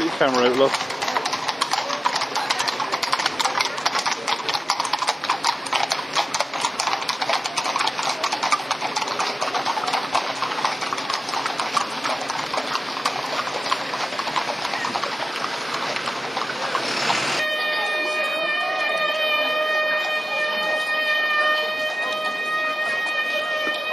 sea camera, love.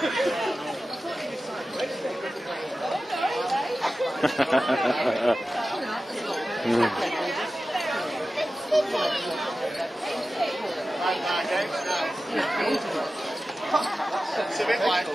It's a bit like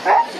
Huh?